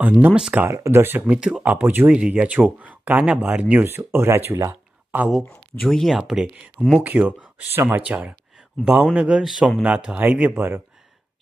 નમસ્કાર. દર્શક મિત્રો, આપો જોઈ રહ્યા છો કાના બાર ન્યૂઝ રાજુલા આવો જોઈએ આપણે મુખ્ય સમાચાર. ભાવનગર સોમનાથ હાઈવે પર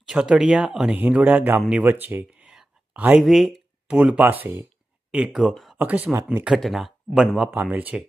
છતડિયા અને હિંડોળા ગામની વચ્ચે હાઈવે પુલ પાસે એક અકસ્માતની ઘટના બનવા પામેલ છે.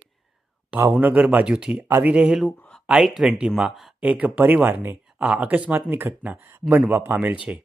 ભાવનગર બાજુથી આવી રહેલું આઈ ટ્વેન્ટીમાં એક પરિવારને આ અકસ્માતની ઘટના બનવા પામેલ છે.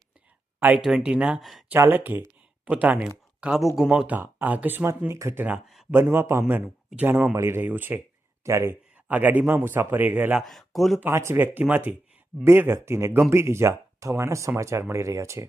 આઈ ટ્વેન્ટીના ચાલકે પોતાને કાબુ ગુમાવતા આ અકસ્માતની ઘટના બનવા પામ્યાનું જાણવા મળી રહ્યું છે. ત્યારે આ ગાડીમાં મુસાફરી ગયેલા કુલ પાંચ વ્યક્તિમાંથી બે વ્યક્તિને ગંભીર ઈજા થવાના સમાચાર મળી રહ્યા છે.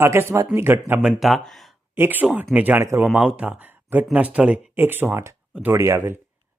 અકસ્માતની ઘટના બનતા એકસો આઠને જાણ કરવામાં આવતા ઘટના સ્થળે એકસો આઠ દોડી આવેલ.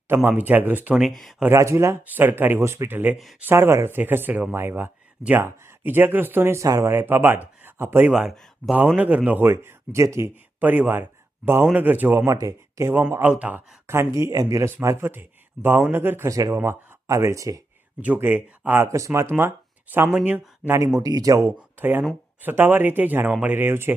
તમામ ઇજાગ્રસ્તોને રાજુલા સરકારી હોસ્પિટલે સારવાર અર્થે ખસેડવામાં આવ્યા, જ્યાં ઇજાગ્રસ્તોને સારવાર આપ્યા બાદ આ પરિવાર ભાવનગરનો હોય, જેથી પરિવાર ભાવનગર જવા માટે કહેવામાં આવતા ખાનગી એમ્બ્યુલન્સ મારફતે ભાવનગર ખસેડવામાં આવેલ છે. જો કે આ અકસ્માતમાં સામાન્ય નાની મોટી ઈજાઓ થયાનું સત્તાવાર રીતે જાણવા મળી રહ્યું છે,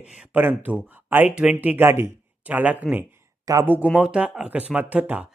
પરંતુ આઈ ટ્વેન્ટી ગાડી ચાલકને કાબુ ગુમાવતા અકસ્માત થતાં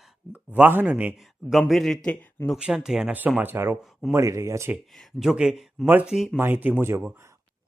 વાહનને ગંભીર રીતે નુકસાન થયાના સમાચારો મળી રહ્યા છે. જોકે મળતી માહિતી મુજબ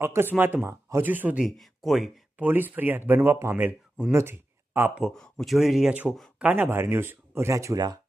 અકસ્માતમાં હજુ સુધી કોઈ પોલીસ ફરિયાદ બનવા પામેલ નથી. આપ જોઈ રહ્યા છો કાના બાર ન્યૂઝ રાજુલા.